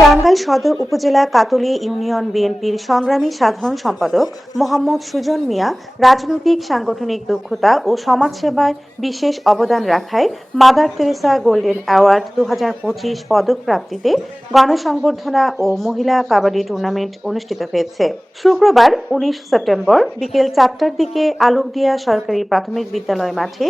টাঙ্গাইল সদর উপজেলা কাতলি ইউনিয়ন বিএনপির সংগ্রামী সাধারণ সম্পাদক মোহাম্মদ সুজন মিয়া রাজনৈতিক, সাংগঠনিক দক্ষতা ও সমাজসেবায় বিশেষ অবদান রাখায় মাদার তেরেসা গোল্ডেন অ্যাওয়ার্ড দু হাজার পঁচিশ পদক প্রাপ্তিতে গণসংবর্ধনা ও মহিলা কাবাডি টুর্নামেন্ট অনুষ্ঠিত হয়েছে। শুক্রবার, উনিশ সেপ্টেম্বর বিকেল চারটার দিকে আলোকদিয়া সরকারি প্রাথমিক বিদ্যালয় মাঠে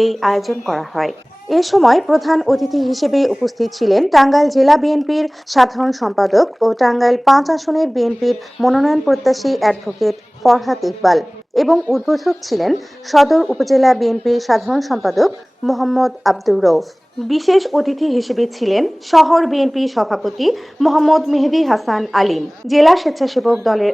এই আয়োজন করা হয়। এ সময় প্রধান অতিথি হিসেবে উপস্থিত ছিলেন টাঙ্গাইল জেলা বিএনপির সাধারণ সম্পাদক ও টাঙ্গাইল পাঁচ আসনের বিএনপির মনোনয়ন প্রত্যাশী অ্যাডভোকেট ফরহাদ ইকবাল এবং উদ্বোধক ছিলেন সদর উপজেলা বিএনপির সাধারণ সম্পাদক মোহাম্মদ আব্দুর রৌফ বিশেষ অতিথি হিসেবে ছিলেন শহর বিএনপি সভাপতি মোহাম্মদ মেহেদি হাসান আলিম, জেলা স্বেচ্ছাসেবক দলের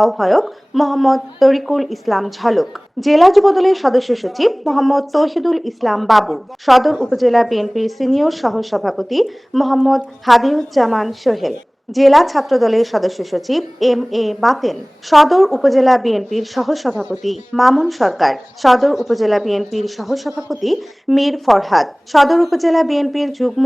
আহ্বায়ক মোহাম্মদ তরিকুল ইসলাম ঝালক, জেলা যুবদলের সদস্য সচিব মোহাম্মদ তৌহিদুল ইসলাম বাবু, সদর উপজেলা বিএনপির সিনিয়র সহ সভাপতি মোহাম্মদ হাদিউজ্জামান সোহেল। জেলা ছাত্রদলের সদস্য সচিব এম এ বাতেন, সদর উপজেলা বিএনপির সহসভাপতি মামুন সরকার, সদর উপজেলা বিএনপির সহসভাপতি মীর ফরহাদ, সদর উপজেলা বিএনপির যুগ্ম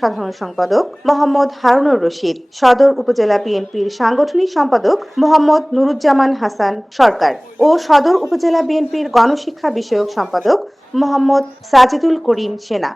সাধারণ সম্পাদক মোহাম্মদ হারুনুর রশিদ, সদর উপজেলা বিএনপির সাংগঠনিক সম্পাদক মোহাম্মদ নুরুজ্জামান হাসান সরকার ও সদর উপজেলা বিএনপির গণশিক্ষা বিষয়ক সম্পাদক মোহাম্মদ সাজিদুল করিম সেনা।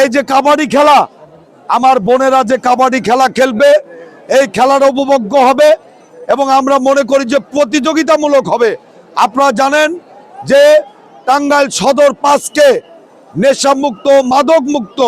এই যে কাবাডি খেলা আমার বোনেরা যে কাবাডি খেলা খেলবে, এই খেলার উপভোগ্য হবে এবং আমরা মনে করি যে প্রতিযোগিতামূলক হবে। আপনারা জানেন যে টাঙ্গাইল সদর পাঁচকে নেশামুক্ত মাদক মুক্ত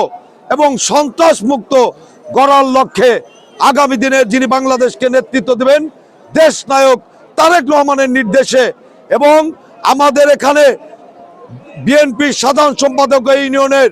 এবং সন্ত্রাস মুক্ত গড়ার লক্ষ্যে আগামী দিনে যিনি বাংলাদেশকে নেতৃত্ব দেবেন, দেশ নায়ক তারেক রহমানের নির্দেশে এবং আমাদের এখানে বিএনপির সাধারণ সম্পাদক ইউনিয়নের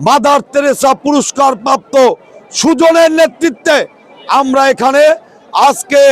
মাদার তেরেসা পুরস্কার প্রাপ্ত সুজনের নেতৃত্বে আমরা এখানে আজকে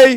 এই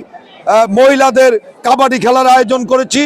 মহিলাদের কাবাডি খেলার আয়োজন করেছি।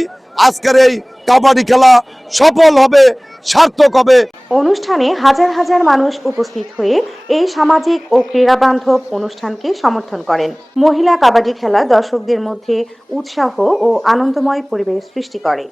আজকের এই কাবাডি খেলা সফল হবে, সার্থক হবে। অনুষ্ঠানে হাজার হাজার মানুষ উপস্থিত হয়ে এই সামাজিক ও ক্রীড়া বান্ধব অনুষ্ঠানকে সমর্থন করেন। মহিলা কাবাডি খেলা দর্শকদের মধ্যে উৎসাহ ও আনন্দময় পরিবেশ সৃষ্টি করে।